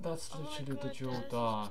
That's literally oh the dual done.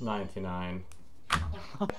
99. of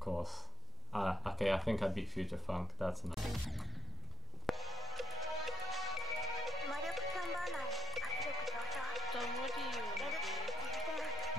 course. Uh, okay, I think I beat Future Funk, that's enough.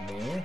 Me?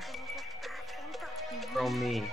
From me.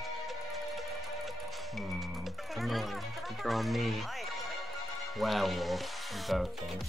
Hmm. Come on. Draw me. Werewolf. Invoking.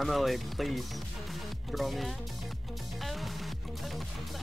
Emily, please. Draw me.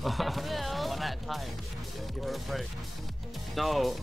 One at a time. Give her a break. No.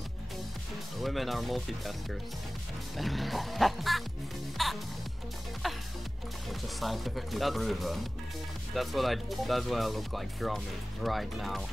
Women are multitaskers. Which is scientifically That's- proven. That's what I. That's what I look like. Draw me right now.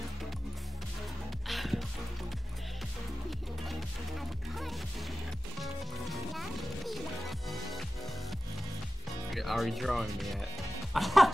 Are you drawing me yet?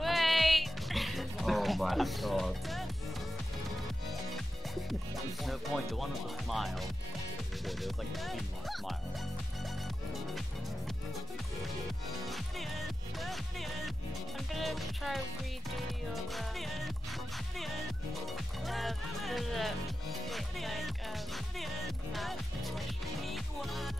Wait! Oh my god. There's no point. The one with the smile. Good. It was like a sweet smile.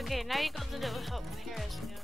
Okay, now you got the little help heroes in your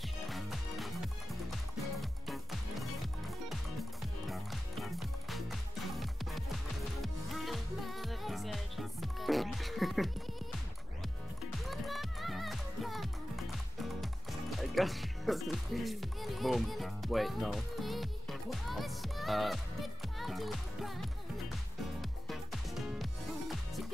I guess. Boom. Wait, no. Uh.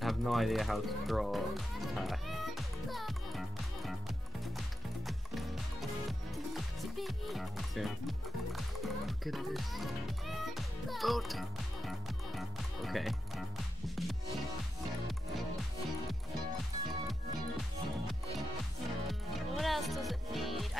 I have no idea how to draw attack. Look at this. Boat. Okay.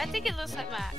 I think it looks like that.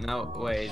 No, wait.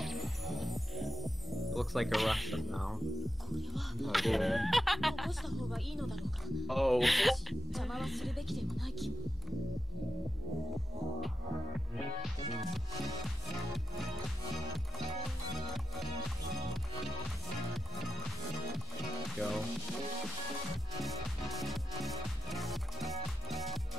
Looks like a Russian now. oh. oh.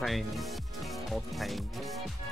Pain. All pain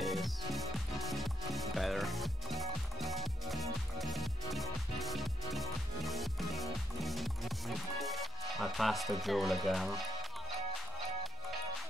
is better. I passed the dual again.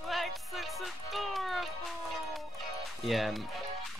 Max looks adorable. Yeah,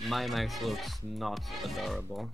my Max looks not adorable.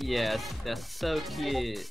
Yes, that's so cute.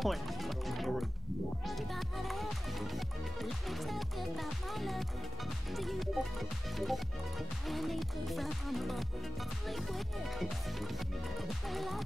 Point.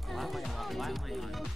Why am I not? Why am I not?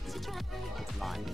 Line.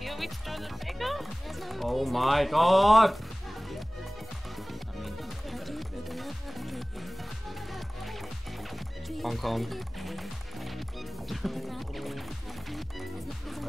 You want me to draw the figure? Oh my god! I mean, Hong Kong.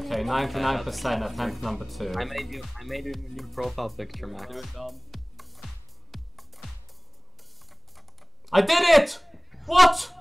Okay, 99% attempt number two. I made you. I made you a new profile picture, Max. do it, Dom. I did it! What?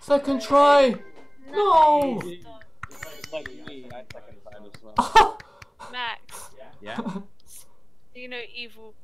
Second try! No! It's like me. I second time as well. Max, Yeah. do you know evil?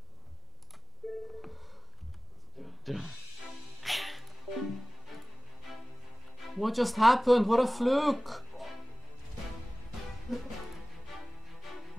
What just happened? What a fluke!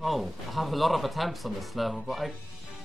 Oh, I have a lot of attempts on this level, but I,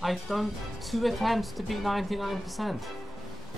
I don't. Two attempts to beat 99%.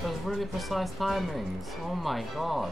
Those really precise timings. Oh my god.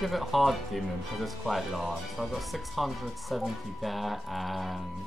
Give it hard demon because it's quite long. So I've got 670 there and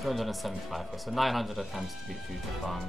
275 here. So 900 attempts to beat Future Funk.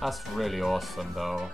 That's really awesome though.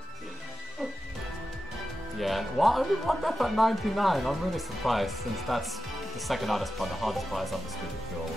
Yeah, what? Only one death at 99? I'm really surprised since that's the second hardest part. The hardest part is obviously the fuel.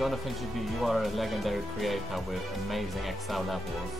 JonathanGD, you are a legendary creator with amazing XL levels.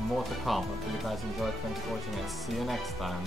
More to come. Hope you guys enjoyed. Thanks for watching and see you next time.